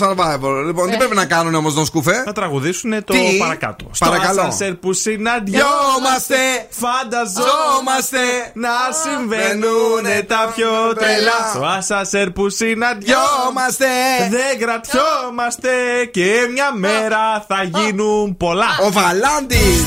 Survivor. Λοιπόν, τι Ε. πρέπει να κάνουν όμως, Τον Σκουφέ. Να τραγουδήσουν το Τι; παρακάτω. Παρακαλώ. Στο ασανσέρ που συναντιόμαστε, φανταζόμαστε να συμβαίνουν τα τα πιο τρελά. Στο ασασέρ που συναντιόμαστε. Δεν κρατιόμαστε και μια μέρα θα γίνουν πολλά. Ο Βαλάντης!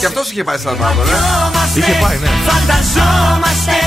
Και αυτός είχε πάει σαν Σαλβάδο, ναι. Είχε πάει, ναι. Φανταζόμαστε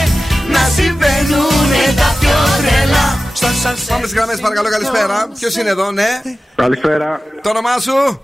να συμβαίνουν τα πιο τρελά. Πάμε στις γραμμές, παρακαλώ, καλησπέρα. Ποιος είναι εδώ, ναι; Καλησπέρα. Το όνομά σου;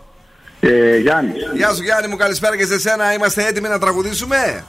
Ε, Γιάννης. Γεια σου Γιάννη μου, καλησπέρα και σε σένα. Είμαστε έτοιμοι να τραγουδήσουμε;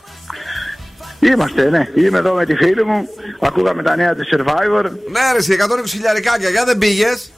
Είμαστε, ναι. Είμαι εδώ με τη φίλη μου. Ακούγαμε τα νέα της Survivor. Ναι, ρε, εσύ, 120 χιλιαρικάκια, για δεν πήγες;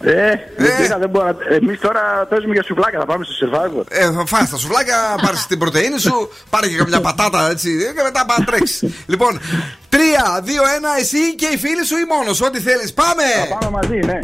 Ε, δεν πήγα, δεν μπορώ. Εμείς τώρα παίζουμε για σουβλάκια, θα πάμε στο Survivor. Ε, θα φας τα σουβλάκια, πάρεις την πρωτενη σου, πάρε και καμιά πατάτα έτσι και μετά πάμε τρέξεις. λοιπόν, 3, 2, 1, εσύ και οι φίλοι σου ή μόνος, ό,τι θέλεις. Πάμε! Θα πάμε μαζί, ναι.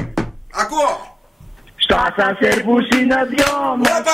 Ακούω! Στο ασανσέρ που συναντιόμαστε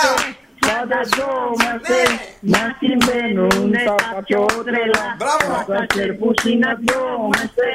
Φανταζόμαστε να συμβαίνουν τα πιο τρελά Στο ασανσέρ που συναντιόμαστε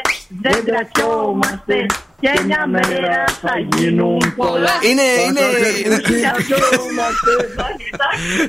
Δεν κρατιόμαστε και μια μέρα θα γίνουν πολλά Είναι, είναι, είναι, Συναντιόμαστε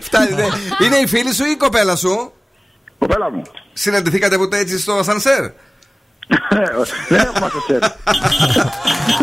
φτάνει, ναι. είναι η φίλη σου ή η κοπέλα σου; Κοπέλα μου. Συναντηθήκατε ποτέ έτσι στο ασανσέρ; Δεν έχουμε ασανσέρ.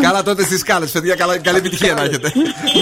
Καλά τότε στις σκάλες, παιδιά. Καλά, καλή επιτυχία να έχετε.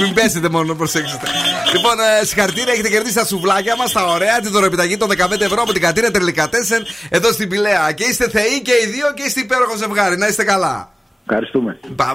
Μην πέσετε μόνο, να προσέξετε. Λοιπόν, ε, συγχαρητήρια, έχετε κερδίσει τα σουβλάκια μας, τα ωραία, τη δωρεπιταγή των 15 ευρώ από την κατήρα Τελικατέσεν εδώ στην Πηλαία. Και είστε θεοί και οι δύο και είστε υπέροχο ζευγάρι. Να είστε καλά. Ευχαριστούμε. Bye bye.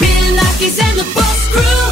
Bill Nackis and the Boss Crew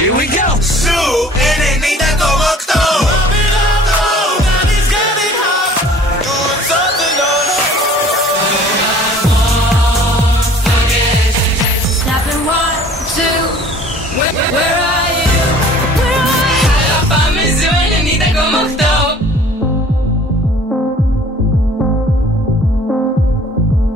Here we go. Σου 90,8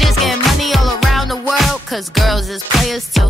Bitches getting money all around the world, cause girls is players too.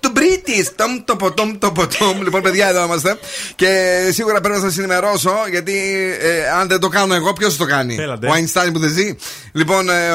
του British. Τόμ το ποτόμ το ποτόμ. Λοιπόν, παιδιά, εδώ είμαστε. Και σίγουρα πρέπει να σας ενημερώσω, γιατί ε, αν δεν το κάνω εγώ, ποιος το κάνει; Έλατε. Ο Αϊνστάιν που δεν ζει. Λοιπόν, ε,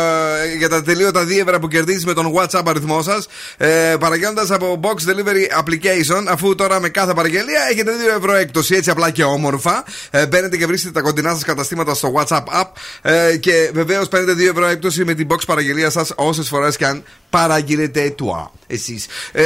ε, για τα τελείωτα δίευρα που κερδίζεις με τον WhatsApp αριθμό σας, ε, παραγγέλνοντας από Box Delivery Application, αφού τώρα με κάθε παραγγελία έχετε 2 ευρώ έκπτωση, έτσι απλά και όμορφα. Ε, μπαίνετε και βρίσκετε τα κοντινά σας καταστήματα στο WhatsApp app ε, και βεβαίως παίρνετε 2 ευρώ έκπτωση με την Box παραγγελία σας όσες φορές και αν παραγγείλετε του. εσείς. Ε,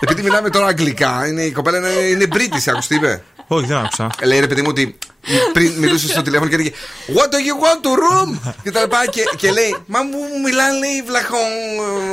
επειδή μιλάμε τώρα αγγλικά, είναι, η κοπέλα είναι, είναι British, άκουσε τι είπε. Όχι, δεν άκουσα. Λέει ρε παιδί μου ότι πριν μιλούσες στο τηλέφωνο και έλεγε What do you want to room? και τα λοιπά και, και λέει Μα μου μιλάνε λέει βλαχόν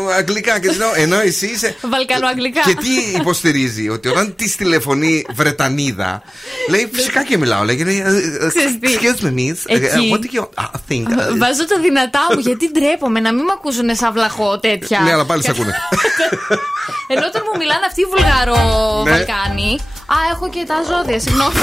ε, αγγλικά και της λέω ενώ εσύ είσαι Βαλκανοαγγλικά. και τι υποστηρίζει, ότι όταν της τηλεφωνεί Βρετανίδα, λέει φυσικά και μιλάω. Λέει, λέει, ε, ε, Ξέρεις τι. excuse me, miss. ε, Εκεί. What do you ah, think? ε, Βάζω τα δυνατά μου γιατί ντρέπομαι να μην με ακούσουν σαν βλαχό τέτοια. Ναι, αλλά πάλι σε ακούνε. Ενώ όταν μου μιλάνε αυτοί οι βουλγαρο Ναι. Βαλκάνοι. Α, έχω και τα ζώδια, συγγνώμη.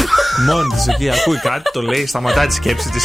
Μόνη τη εκεί ακούει κάτι, το λέει, σταματάει τη σκέψη της.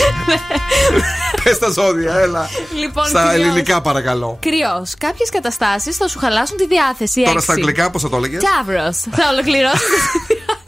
Πες τα ζώδια, έλα. Λοιπόν, Στα κρυός. ελληνικά, παρακαλώ. Κρυός. Κάποιες καταστάσεις θα σου χαλάσουν τη διάθεση. Τώρα στα Έξι. αγγλικά, πώς θα το έλεγες; Ταύρο. Θα ολοκληρώσει τη σχέδιά σου.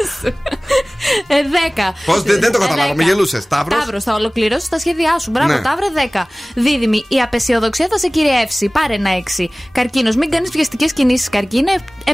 Ε, 10. Πώς δεν, δεν το καταλάβα, με γελούσες. Ταύρο. Ταύρο, θα ολοκληρώσει τα σχέδιά σου. Μπράβο, Ναι. Ταύρε 10. Δίδυμη, η απεσιοδοξία θα σε κυριεύσει. Πάρε ένα 6. Καρκίνος, μην κάνεις βιαστικέ κινήσεις. Καρκίνε 7.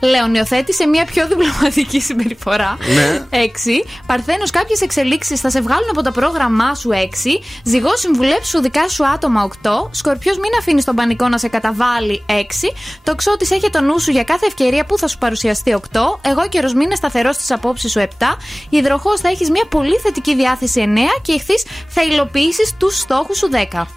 Λέων, υιοθέτησε μια πιο διπλωματική συμπεριφορά. Ναι. 6. Παρθένος, κάποιες εξελίξεις θα σε βγάλουν από το πρόγραμμά σου 6. Ζυγός, συμβουλέψου δικά σου άτομα 8. Σκορπιός, μην αφήνεις τον πανικό να σε καταβάλει 6. Τοξότης, έχει το νου σου για κάθε ευκαιρία που θα σου παρουσιαστεί 8. Εγώ καιρο, μην είναι σταθερό στις απόψεις σου 7. Υδροχός, θα έχεις μια πολύ θετική διάθεση 9. Και ηχθεί, θα υλοποιήσεις τους στόχους σου 10.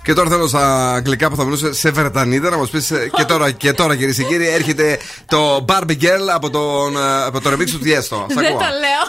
Και τώρα θέλω στα αγγλικά που θα μιλούσε σε Βρετανίδα να μας πεις και τώρα, και τώρα κυρίες και κύριοι, έρχεται το Barbie Girl από, τον, ε, από το remix του Tiesto. Σ' Δεν ακούω. το λέω.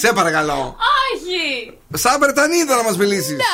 Σε παρακαλώ. Όχι! Σαν Βρετανίδα να μας μιλήσεις. Ναι.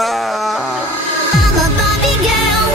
I'm a Barbie girl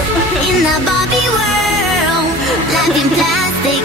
in the Barbie world. Life in plastic,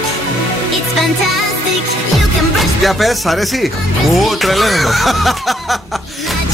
Για πες, σ' αρέσει. Ου, τρελαίνω.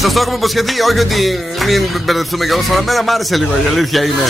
Σα το έχουμε υποσχεθεί, όχι ότι μην μπερδευτούμε κιόλα, αλλά εμένα μ' άρεσε λίγο η αλήθεια είναι.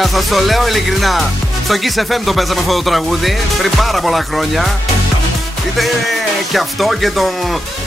Μαλάκα, σας το λέω ειλικρινά. Στο Kiss FM το παίζαμε αυτό το τραγούδι πριν πάρα πολλά χρόνια. Είτε και αυτό και το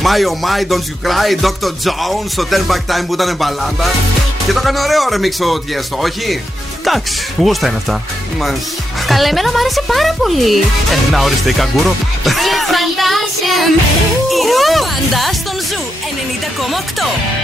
My Oh My, Don't You Cry, Dr. Jones, το Turn Back Time που ήταν μπαλάντα. Και το έκανε ωραίο remix ο Tiësto, όχι; Εντάξει, γούστα είναι αυτά. Μας. Καλά, εμένα μου άρεσε πάρα πολύ. Ε, να ορίστε η καγκούρο. Φαντάσια. Η ρομπάντα στον Zoo 90,8.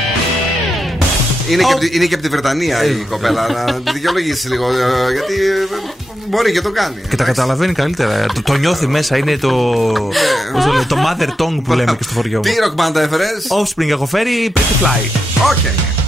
Είναι, και, είναι και από τη Βρετανία η κοπέλα. να δικαιολογήσεις λίγο. Ε, γιατί ε, μπορεί και το κάνει. Και τα καταλαβαίνει καλύτερα. Το, νιώθει ε, μέσα. Είναι το. Το, λέει, το mother tongue που λέμε και στο χωριό μου. Τι ροκ μπάντα έφερες; Offspring έχω φέρει. Pretty fly. Okay.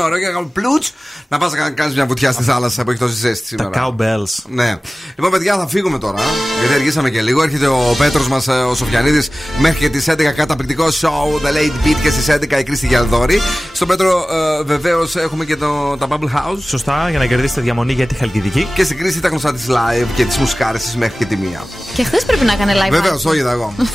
Είναι ωραίο και να κάνουμε πλούτ να πας να κάνεις μια βουτιά στη θάλασσα που έχει τόση ζέστη σήμερα. Τα cowbells. Ναι. Λοιπόν, παιδιά, θα φύγουμε τώρα. Γιατί αργήσαμε και λίγο. Έρχεται ο Πέτρος μας, ο Σοφιανίδης, μέχρι και τις 11 καταπληκτικό show The Late Beat και στις 11 η Κρίστη Γιαλδόρη. Στον Πέτρο, ε, βεβαίως, έχουμε και το, τα Bubble House. Σωστά, για να κερδίσετε διαμονή για τη Χαλκιδική. Και στην Κρίστη τα γνωστά της live και τι μουσικάρες της μέχρι και τη μία. Και χθες πρέπει να έκανε live. Βεβαίως, το είδα εγώ.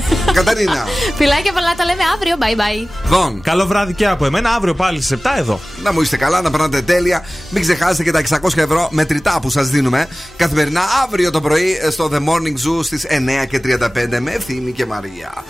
Καταρίνα. Φιλάκια πολλά, τα λέμε αύριο. Bye bye. Δον. Καλό βράδυ και από εμένα. Αύριο πάλι στις 7 εδώ. Να μου είστε καλά, να περνάτε τέλεια. Μην ξεχάσετε και τα 600 ευρώ μετρητά που σας δίνουμε καθημερινά αύριο το πρωί στο The Morning Zoo στις 9 και 35 με ευθύνη και Μαρία.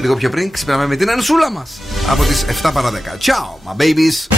Λίγο πιο πριν ξυπνάμε με την ανσούλα μας από τις 7 παρα 10. Ciao, my babies.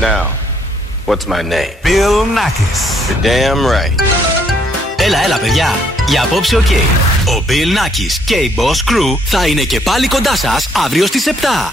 Now, what's my name? Bill Nackis. You're damn right. Έλα, έλα, παιδιά. Για απόψε, οκ. Ο Bill Nakis και η Boss Crew θα είναι και πάλι κοντά σας αύριο στις 7.